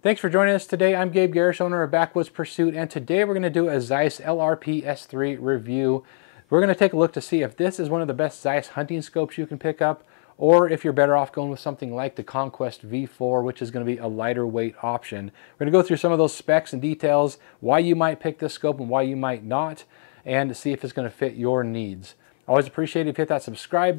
Thanks for joining us today. I'm Gabe Garish, owner of Backwoods Pursuit, and today we're going to do a Zeiss LRP S3 review. We're going to take a look to see if this is one of the best Zeiss hunting scopes you can pick up, or if you're better off going with something like the Conquest V4, which is going to be a lighter weight option. We're going to go through some of those specs and details, why you might pick this scope and why you might not, and see if it's going to fit your needs. Always appreciate it if you hit that subscribe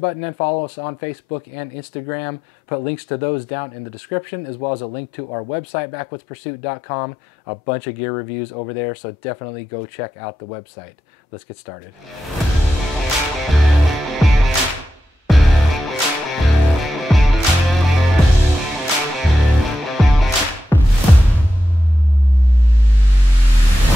button and follow us on Facebook and Instagram. Put links to those down in the description, as well as a link to our website, backwoodspursuit.com. A bunch of gear reviews over there, so definitely go check out the website. Let's get started.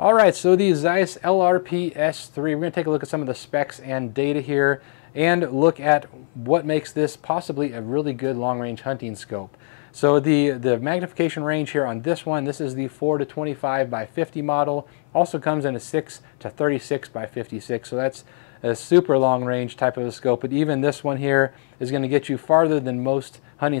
All right, so the Zeiss LRP S3, we're gonna take a look at some of the specs and data here and look at what makes this possibly a really good long-range hunting scope. So the, the magnification range here on this one, this is the 4 to 25 by 50 model, also comes in a 6 to 36 by 56, so that's a super long range type of a scope, but even this one here is gonna get you farther than most hunting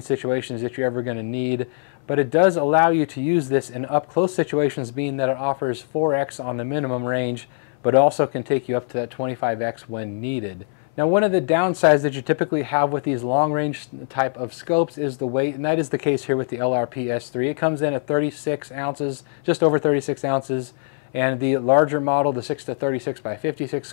situations that you're ever gonna need but it does allow you to use this in up close situations being that it offers 4x on the minimum range but also can take you up to that 25x when needed. Now one of the downsides that you typically have with these long range type of scopes is the weight and that is the case here with the LRP S3. It comes in at 36 ounces, just over 36 ounces and the larger model, the 6 to 36 by 56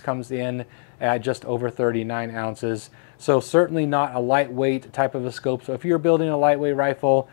comes in at just over 39 ounces. So certainly not a lightweight type of a scope. So if you're building a lightweight rifle,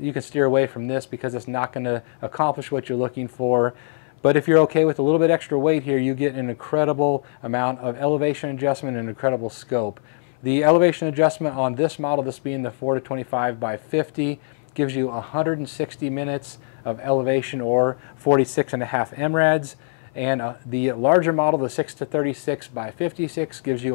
you can steer away from this because it's not going to accomplish what you're looking for. But if you're okay with a little bit extra weight here, you get an incredible amount of elevation adjustment and incredible scope. The elevation adjustment on this model, this being the 4 to 25 by 50, gives you 160 minutes of elevation or 46 and a half MRADs. And uh, the larger model, the 6 to 36 by 56, gives you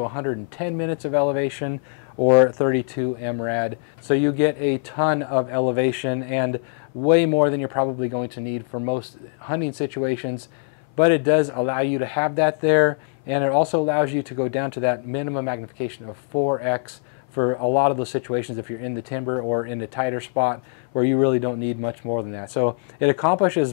110 minutes of elevation or 32 MRAD. So you get a ton of elevation and way more than you're probably going to need for most hunting situations, but it does allow you to have that there and it also allows you to go down to that minimum magnification of 4x for a lot of those situations if you're in the timber or in a tighter spot where you really don't need much more than that. So it accomplishes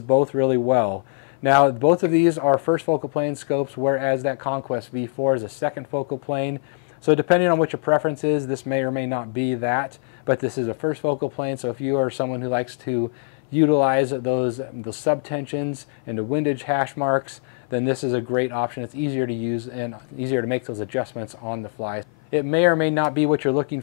both really well. Now both of these are first focal plane scopes whereas that Conquest V4 is a second focal plane. So depending on what your preference is, this may or may not be that, but this is a first focal plane. So if you are someone who likes to utilize those, those subtensions and the windage hash marks, then this is a great option. It's easier to use and easier to make those adjustments on the fly. It may or may not be what you're looking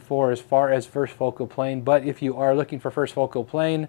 for as far as first focal plane, but if you are looking for first focal plane,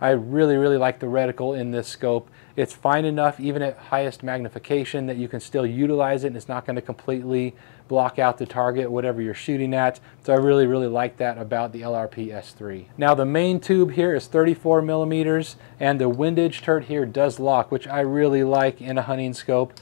I really, really like the reticle in this scope. It's fine enough, even at highest magnification, that you can still utilize it and it's not going to completely block out the target, whatever you're shooting at. So I really, really like that about the LRP S3. Now the main tube here is 34 millimeters and the windage turret here does lock, which I really like in a hunting scope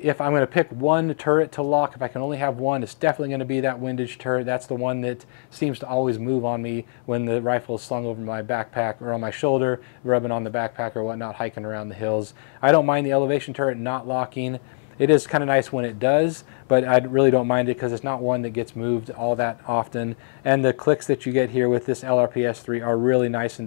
if I'm going to pick one turret to lock, if I can only have one, it's definitely going to be that windage turret. That's the one that seems to always move on me when the rifle is slung over my backpack or on my shoulder, rubbing on the backpack or whatnot, hiking around the hills. I don't mind the elevation turret not locking. It is kind of nice when it does, but I really don't mind it because it's not one that gets moved all that often. And the clicks that you get here with this LRPS3 are really nice and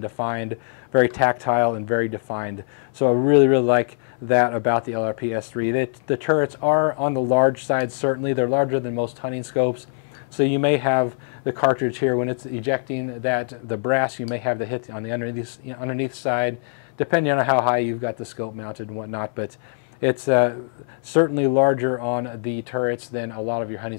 defined, very tactile and very defined. So I really, really like that about the LRPS3. The, the turrets are on the large side, certainly. They're larger than most hunting scopes. So you may have the cartridge here when it's ejecting that the brass, you may have the hit on the underneath, underneath side, depending on how high you've got the scope mounted and whatnot. But it's uh, certainly larger on the turrets than a lot of your hunting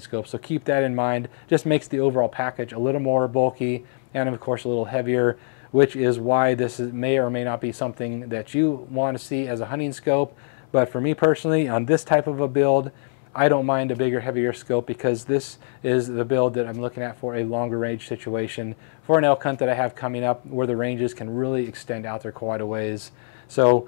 scopes. So keep that in mind. Just makes the overall package a little more bulky and of course a little heavier which is why this is, may or may not be something that you want to see as a hunting scope. But for me personally, on this type of a build, I don't mind a bigger, heavier scope because this is the build that I'm looking at for a longer range situation for an elk hunt that I have coming up where the ranges can really extend out there quite a ways. So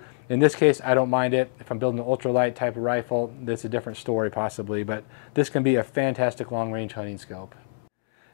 in this case, I don't mind it. If I'm building an ultralight type of rifle, that's a different story possibly, but this can be a fantastic long range hunting scope.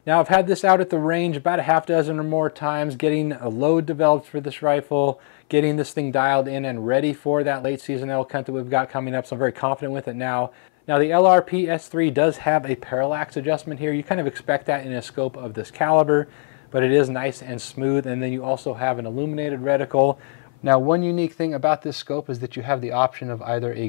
Now I've had this out at the range about a half dozen or more times, getting a load developed for this rifle, getting this thing dialed in and ready for that late season elk hunt that we've got coming up. So I'm very confident with it now. Now the LRP S3 does have a parallax adjustment here. You kind of expect that in a scope of this caliber, but it is nice and smooth. And then you also have an illuminated reticle. Now one unique thing about this scope is that you have the option of either a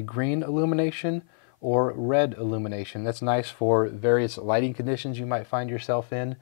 green illumination or red illumination. That's nice for various lighting conditions you might find yourself in.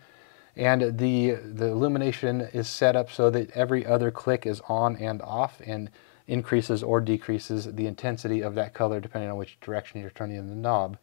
And the, the illumination is set up so that every other click is on and off and increases or decreases the intensity of that color depending on which direction you're turning the knob.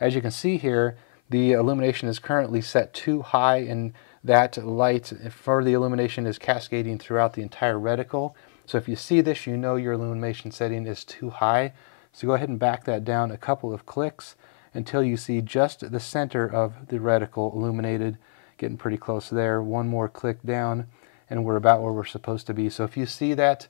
As you can see here, the illumination is currently set too high and that light for the illumination is cascading throughout the entire reticle. So if you see this, you know your illumination setting is too high. So go ahead and back that down a couple of clicks until you see just the center of the reticle illuminated, getting pretty close there. One more click down and we're about where we're supposed to be. So if you see that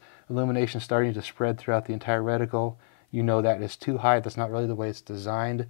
illumination starting to spread throughout the entire reticle, you know that is too high. That's not really the way it's designed.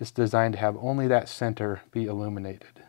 It's designed to have only that center be illuminated.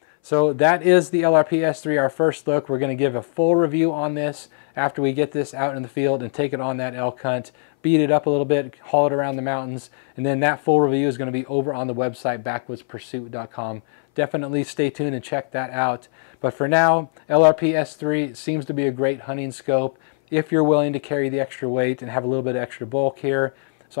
So that is the LRP S3, our first look. We're going to give a full review on this after we get this out in the field and take it on that elk hunt, beat it up a little bit, haul it around the mountains, and then that full review is going to be over on the website, backwoodspursuit.com. Definitely stay tuned and check that out. But for now, LRP S3 seems to be a great hunting scope if you're willing to carry the extra weight and have a little bit of extra bulk here. So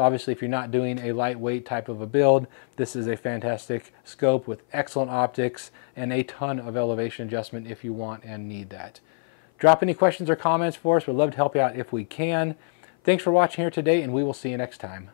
obviously if you're not doing a lightweight type of a build, this is a fantastic scope with excellent optics and a ton of elevation adjustment if you want and need that. Drop any questions or comments for us. We'd love to help you out if we can. Thanks for watching here today and we will see you next time.